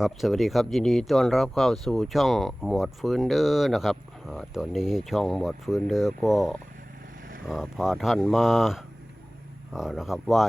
ครับสวัสดีครับยินดีต้อนรับเข้าสู่ช่องหมวดฟื้นเด้อนะครับตัวนี้ช่องหมวดฟื้นเด้อก็พาท่านมาานะครับไหว้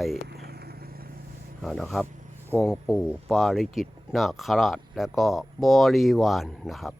นะครับองค์ปู่ปาริจิตนาคราชและก็บริวารนะครับ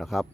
นะครับ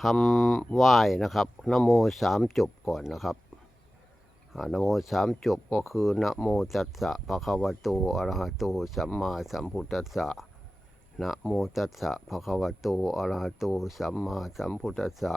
คำไหว้นะครับนโมสามจบก่อนนะครับ นะโมสามจบก็คือนะโมตัสสะภะคะวะโตอะระหะโตสัมมาสัมพุทธัสสะนะโมตัสสะภะคะวะโตอะระหะโตสัมมาสัมพุทธัสสะ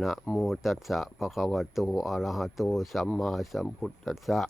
นะโมตัสสะภะคะวะโตอะระหะโตสัมมาสัมพุทธัสสะ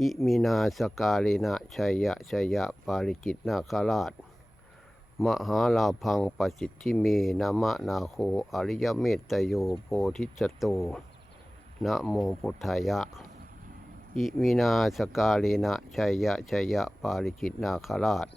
อิมินาสกาเลนะชัยยะชัยยะปาริจิตนาคราช มหาลาพังปสิทธิเมนามะนาโคอริยเมตโยโพธิสโต นะโมพุทธายะ อิมินาสกาเลนะชัยยะชัยยะปาริจิตนาคราช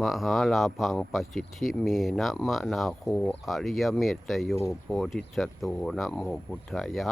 มหาลาพังปสิทธิเมนะมะนาโคอริยเมตตโยโพธิสตโตนะโมพุทธายะ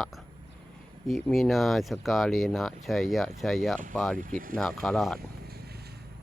อิมินาสกาเลนะชัยยะชัยยะปาริจิตนาคราช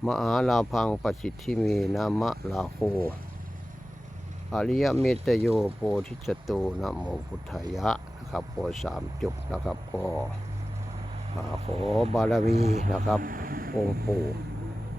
มหาลาพังปสิทธิเมนะมะลาโคอริยเมตโยโพธิสตโตนะโมพุทธายะ นะครับพอสามจบนะครับก็ขอบารมีนะครับองค์ปู่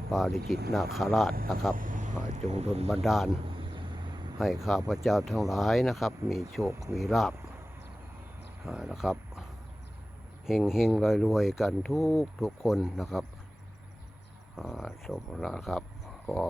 ปาริจิตนาคราชนะครับจงดลบันดาล ให้ข้าพเจ้าทั้งหลายนะครับ มีโชค มีลาภนะครับเฮงเฮงรวยรวยกันทุกทุกคนนะครับอ่าจบนะครับก็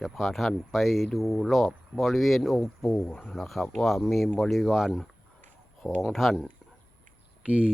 จะพาท่านไปดูรอบบริเวณองค์ปู่นะครับ ว่ามีบริวารของท่านกี่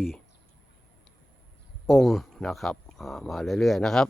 องค์นะครับามาเรื่อยๆนะครับ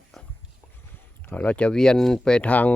เราจะเวียนไปทาง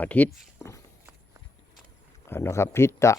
อาทิศนะครับทิศตะ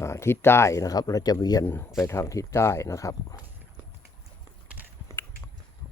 อาทิศใต้นะครับ เราจะเวียนไปทางทิศใต้นะครับ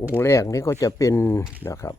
องค์แรกนี่ก็จะเป็นนะครับ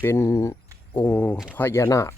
เป็นองค์พญานาค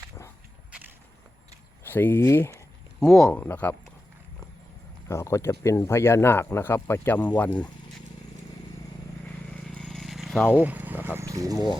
สีม่วงนะครับก็จะเป็นพญานาคนะครับ ประจำวันเสาร์นะครับ สีม่วง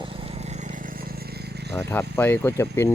ถัดไปก็จะเป็น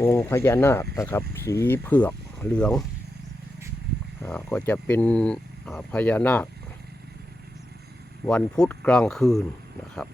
องค์พญานาคนะครับ สีเผือกเหลืองอก็จะเป็นพญานาค วันพุธกลางคืนนะครับ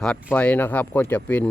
ถัดไปนะครับก็จะเป็น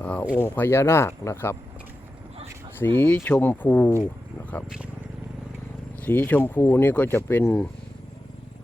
อองค์พญานาคนะครับ สีชมพูนะครับ สีชมพูนี่ก็จะเป็น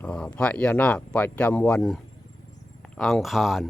อ่าพญานาคประจำวันอังคาร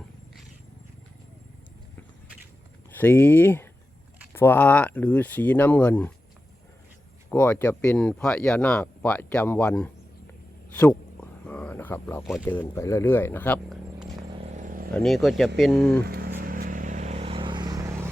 สีฟ้าหรือสีน้ำเงิน ก็จะเป็นพญานาคประจำวันศุกร์นะครับ เราก็เดินไปเรื่อย ๆ นะครับ อันนี้ก็จะเป็น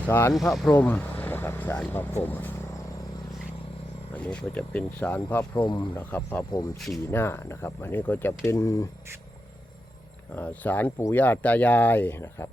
สารพระพรหมนะครับสารพระพรหมอันนี้ก็จะเป็นสารพระพรหมนะครับ พระพรหมสีหน้านะครับ อันนี้ก็จะเป็นอ่าสารปู่ย่าตายายนะครับ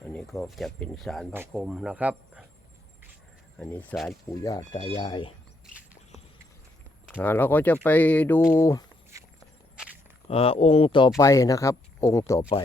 อันนี้ก็จะเป็นสารพระพรหมนะครับ อันนี้สารปู่ย่าตายายเราก็จะไปดูอาองค์ต่อไปนะครับ องค์ต่อไป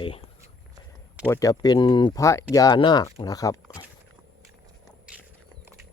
ก็จะเป็นพระยานาคนะครับ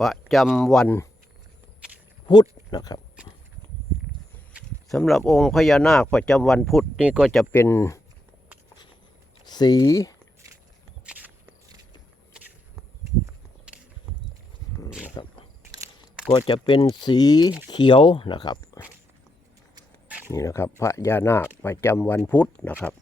ประจำวันพุธนะครับสำหรับองค์พญานาคประจำวันพุธนี่ก็จะเป็นสีนะครับ ก็จะเป็นสีเขียวนะครับนี่นะครับ พระยานาคประจำวันพุธนะครับ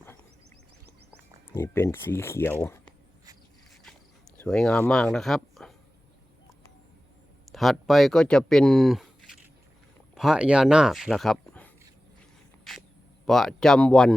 นี่เป็นสีเขียว สวยงามมากนะครับ ถัดไปก็จะเป็นพระยานาคนะครับ ประจำวัน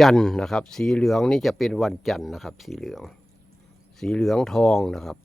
จันทร์นะครับ สีเหลืองนี่จะเป็นวันจันทร์นะครับ สีเหลือง สีเหลืองทองนะครับ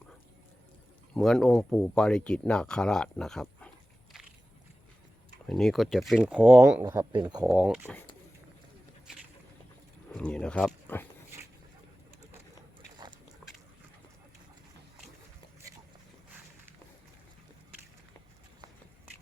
เหมือนองค์ปู่ปาริจิตนาคราชนะครับ อันนี้ก็จะเป็นของนะครับเป็นของนี่นะครับ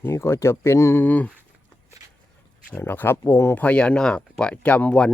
นี่ก็จะเป็นนะครับวงค์พญานาคประจำวัน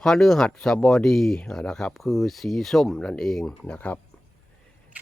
พระฤหัสบดีนะครับ คือสีส้มนั่นเองนะครับ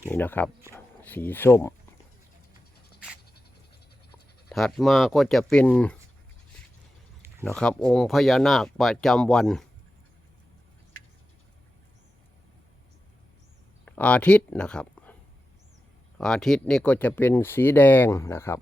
นี่นะครับ สีส้ม ถัดมาก็จะเป็นนะครับ องค์พญานาคประจำวัน อาทิตย์นะครับ อาทิตย์นี่ก็จะเป็นสีแดงนะครับ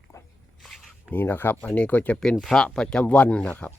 นี่นะครับ อันนี้ก็จะเป็นพระประจำวันนะครับ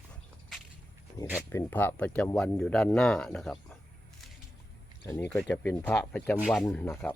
นี่ครับเป็นพระประจำวันอยู่ด้านหน้านะครับ อันนี้ก็จะเป็นพระประจำวันนะครับ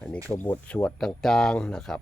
อันนี้ก็บทสวดต่างๆนะครับ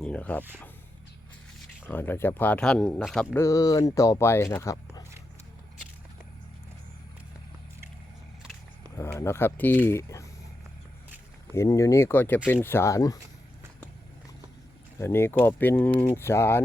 นี่นะครับเราจะพาท่านนะครับ เดินต่อไปนะครับนะครับที่เห็นอยู่นี่ก็จะเป็นศาลอันนี้ก็เป็นศาล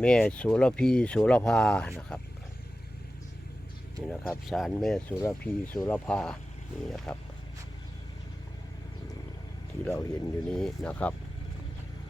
แม่สุรพีสุรพานะครับนี่นะครับศาลแม่สุรพีสุรพา นี่นะครับ ที่เราเห็นอยู่นี้นะครับ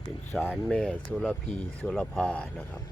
เป็นศาลแม่สุรพีสุรพานะครับ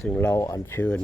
ซึ่งเราอัญเชิญ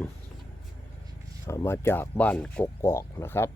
มาจากบ้านกกอกนะครับ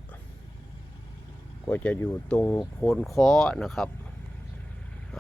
ก็จะอยู่ตรงโพนค้อนะครับ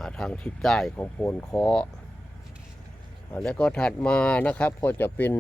าทางทิศใต้ของโพนค้ออแล้วก็ถัดมานะครับก็จะเป็น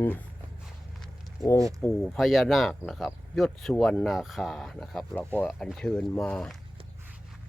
องค์ปู่พญานาคนะครับยศสวรรนาคานะครับเราก็อัญเชิญมา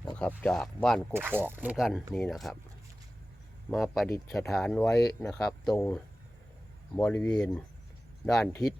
นะครับ จากบ้านกกอกเหมือนกันนี่นะครับ มาประดิษฐานไว้นะครับ ตรงบริเวณด้านทิศ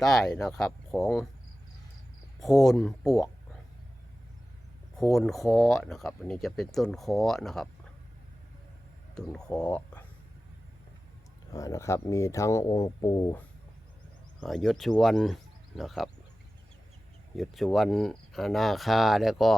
ใต้นะครับของโพนปวก โพนคอนะครับ อันนี้จะเป็นต้นคอนะครับ ต้นคอนะครับ มีทั้งองค์ปู่ ยศสุวรรณนะครับยศสุวรรณนาคาแล้วก็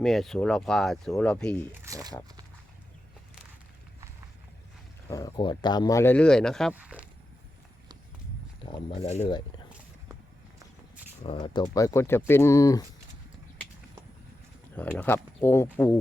แม่โสุรพาโสุรพีนะครับก็ตามมาเรื่อยๆนะครับ ตามมาเรื่อยๆต่อไปก็จะเป็นนะครับองค์ปู่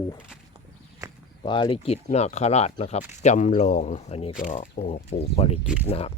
ปาริจิตนาคราชนะครับจำลอง อันนี้ก็องค์ปู่ปาริจิตนาค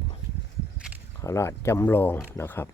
ราชจำลองนะครับ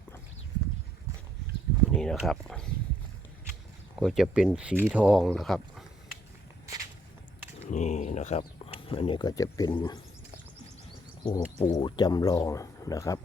นี่นะครับ ก็จะเป็นสีทองนะครับ นี่นะครับ อันนี้ก็จะเป็นองค์ปู่จำลองนะครับ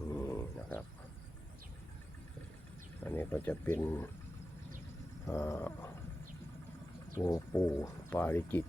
นี่นะครับ อันนี้ก็จะเป็นองค์ปู่ปาริจิต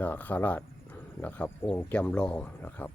นาคราช นะครับ องค์จำลองนะครับ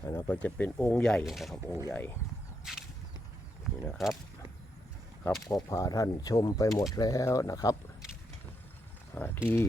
อันนั้นก็จะเป็นองค์ใหญ่นะครับองค์ใหญ่นี่นะครับ ครับก็พาท่านชมไปหมดแล้วนะครับที่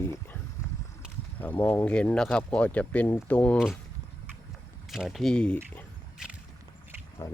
มองเห็นนะครับก็จะเป็นตรงที่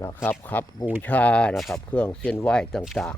นะครับครับบูชานะครับ เครื่องเส้นไหว้ต่าง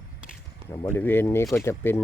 ๆ บริเวณนี้ก็จะเป็น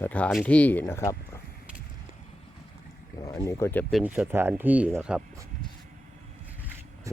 สถานที่นะครับ อันนี้ก็จะเป็นสถานที่นะครับ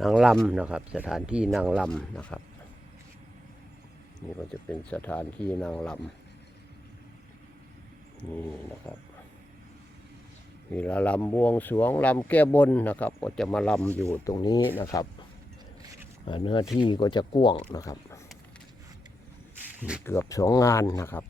นางลำนะครับ สถานที่นางลำนะครับ นี่ก็จะเป็นสถานที่นางลำนี่นะครับมีละลำบวงสวงลำแก้บนนะครับ ก็จะมาลำอยู่ตรงนี้นะครับเนื้อที่ก็จะกว้างนะครับ เกือบสองงานนะครับ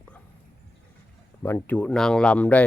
บรรจุนางลำได้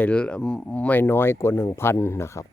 ไม่น้อยกว่าหนึ่งพันนะครับ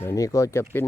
อันนี้ก็จะเป็น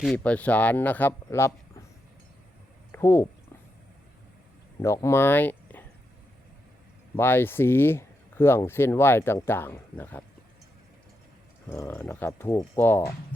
ที่ประสานนะครับ รับทูบดอกไม้ ใบสีเครื่องเส้นไหว้ต่างๆนะครับนะครับทูบก็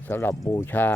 สำหรับบูชา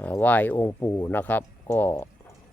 อ่าไหว้องค์ปู่นะครับ ก็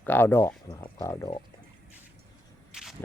เก้าดอกนะครับเก้าดอก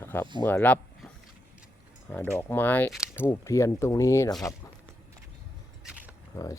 นะครับ เมื่อรับอดอกไม้ทูบเทียนตรงนี้นะครับ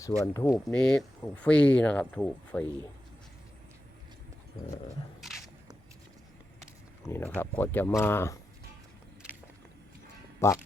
ส่วนทูบนี้ถูกฟรีนะครับถูกฟรีนี่นะครับก็จะมาปัก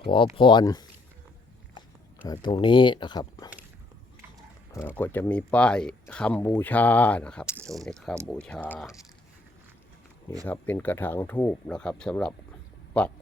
ขอพรตรงนี้นะครับก็จะมีป้ายคำบูชานะครับ ตรงนี้คำบูชา นี่ครับเป็นกระถางทูบนะครับสำหรับปัก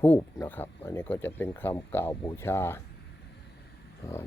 ทูบนะครับ อันนี้ก็จะเป็นคำกล่าวบูชา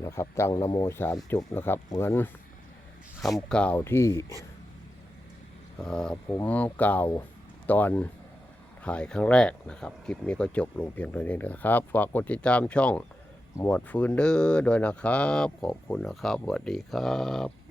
นะครับ ตั้งนโมสามจุบนะครับ เหมือนคำกล่าวที่ผมกล่าวตอนถ่ายครั้งแรกนะครับ คลิปนี้ก็จบลงเพียงเท่านี้นะครับ ฝากกดติดตามช่องหมวดฟืนเดอร์ด้วยนะครับ ขอบคุณนะครับสวัสดีครับ